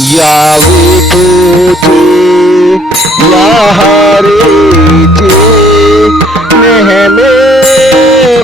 यावी तुझी या हरीची नेहमी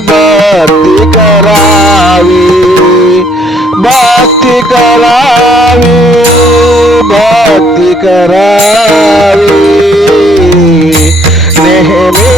भक्ती करावी भक्ती करावी भक्ती करावी। नेहमी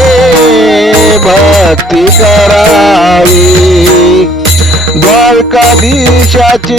द्वारकाधीशाची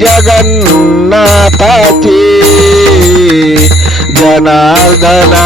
जगन्नाथाची. जनार्दना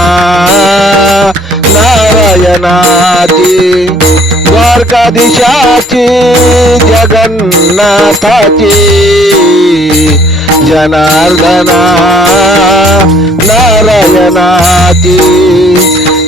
नारायणाचे. द्वारकाधीशाची जगन्नाथाची. जनार्दना नारायणाचे.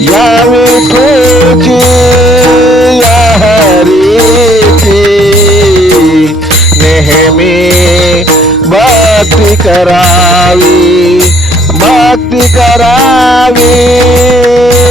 या विठूची नेहमी भक्ती करावी भक्ती करावी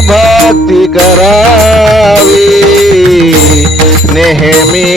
भक्ती करावी। नेहमी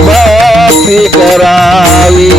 भक्ती करावी।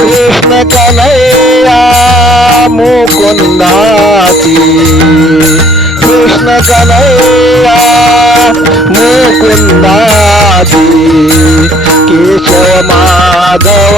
कृष्ण कन्हैया मुकुंदाची। कृष्ण कन्हैया मुकुंदाची। केशव माधव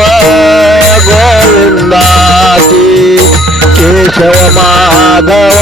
गोविंदाची. केशव माधव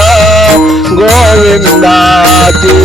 गोविंदाची.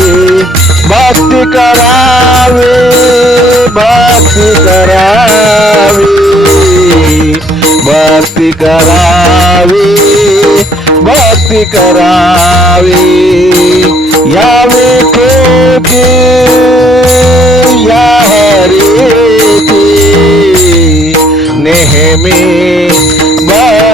भक्ती करावी भक्ती करावी. भक्ती करावी भक्ती करावी. या विठूची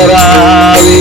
करावी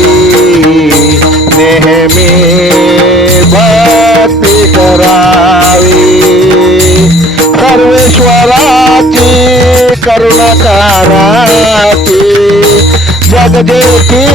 नेहमी भक्ती करावी. सर्वेश्वराची करुणाकाराची जगजेती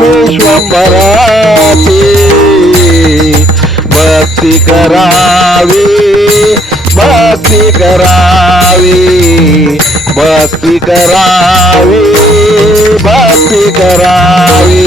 विश्वंभराची भक्ती करावी. भक्ती करावी भक्ती करावी भक्ती करावी.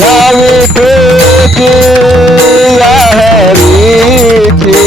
या विठूची या हरीची.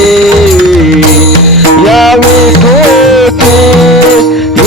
या विठूची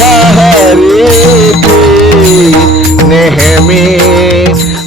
या हरीची. नेहमी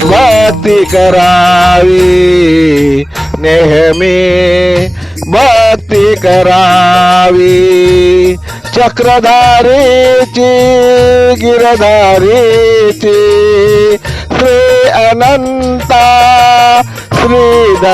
भक्ती करावी नेहमी भक्ती करावी। चक्रधारीची गिरधारीची श्री अनंता श्रीधराची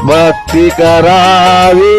भक्ती करावी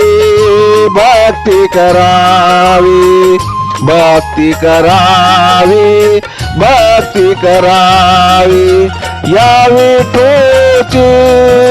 भक्ती करावी। भक्ती करावी भक्ती करावी। या विठूची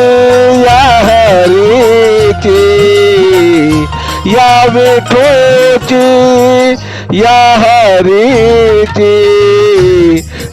या विठूची या हरीची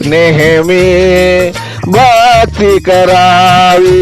नेहमी भक्ती करावी।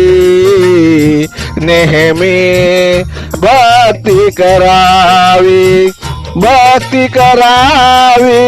नेहमी भक्ती करावी भक्ती करावी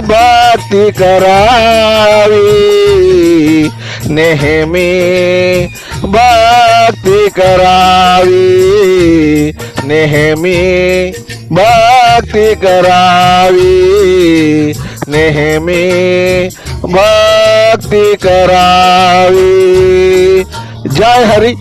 भक्ती करावी। नेहमी भक्ती करावी। नेहमी भक्ती करावी। नेहमी भक्ती करावी। जय हरी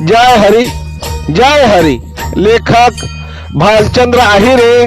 जय हरी जय हरी। लेखक भालचंद्र आहिरे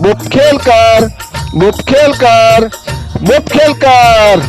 बुपखेलकर बुपखेलकर बुपखेलकर